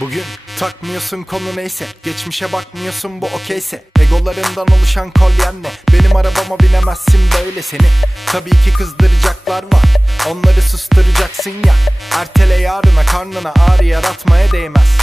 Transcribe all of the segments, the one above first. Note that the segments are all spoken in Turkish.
Bugün takmıyorsun konu neyse Geçmişe bakmıyorsun bu okeyse. Egolarından oluşan kolyenle Benim arabama binemezsin böyle seni. Tabii ki kızdıracaklar var Onları susturucaksın ya. Ertele yarına karnına ağrı yaratmaya değmez.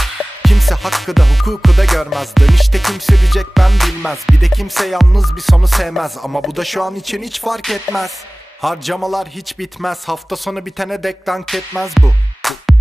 Kimse hakkı da hukuku da görmez. Dönüşte kim sürecek ben bilmez. Bir de kimse yalnız bir sonu sevmez. Ama bu da şu an için hiç fark etmez. Harcamalar hiç bitmez. Hafta sonu bitene dek dank etmez bu.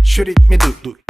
Şu ritmi duy duy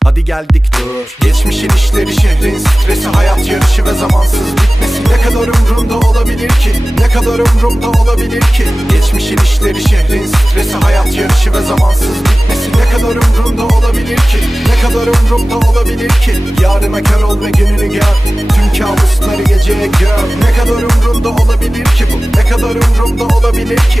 Hadi geldik dur. Geçmişin işleri şehrin stresi Hayat yarışı ve zamansız bitmesi. Ne kadar umrumda olabilir ki? Ne kadar umrumda olabilir ki? Geçmişin işleri şehrin stresi Hayat yarışı ve zamansız bitmesi. Ne kadar umrumda olabilir ki? Ne kadar umrumda olabilir ki? Yarına kör ol ve gününü gör. Tüm kabusları geceye gör. Ne kadar umrumda olabilir ki bu? Ne kadar umrumda olabilir ki?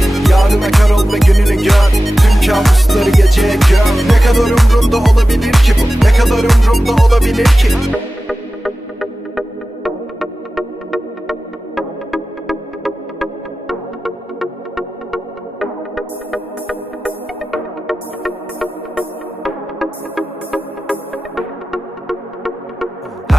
Yarına kör ol ve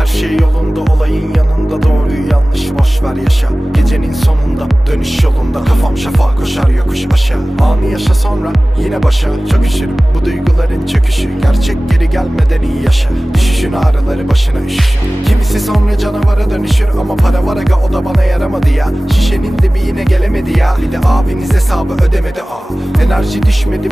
şey yolunda olayın yanında. Doğruyu yanlış boş ver yaşa. Gecenin sonunda dönüş yolunda. Kafam şafağa koşar yokuş aşağı Anı yaşa sonra yine başa. Çok üşürüm bu duyguların çöküşü. Gerçek geri gelmeden iyi yaşa. Düşüşün ağrıları başına üşüşür Kimisi sonra canavara dönüşür Ama para var aga o da bana yaramadı ya. Şişenin dibi yine gelemedi ya. Bir de abiniz hesabı ödemedi. Aa Enerji düşmedi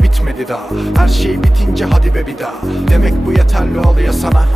bitmedi daha. Her şey bitince hadi be bir daha. Demek bu yeterli oluyor sana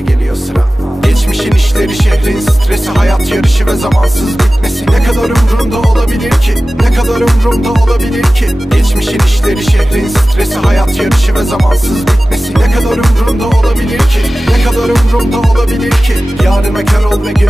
Kere geliyor sıra. Geçmişin işleri şehrin stresi Hayat yarışı ve zamansız bitmesi. Ne kadar umrumda olabilir ki? Ne kadar umrumda olabilir ki? Geçmişin işleri şehrin stresi Hayat yarışı ve zamansız bitmesi. Ne kadar umrumda olabilir ki? Ne kadar umrumda olabilir ki? Yarına kör ol ve gününü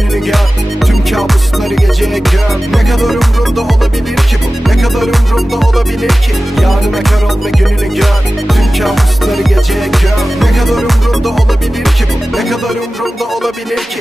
olabilir ki Yarına kör ol ve gününü gör. Tüm kabusları geceye gör. Ne kadar umrumda olabilir ki bu? Ne kadar umrumda olabilir ki?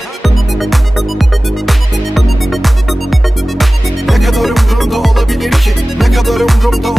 Ne kadar umrumda olabilir ki? Ne kadar umrumda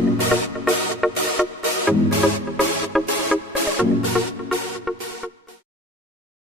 Müzik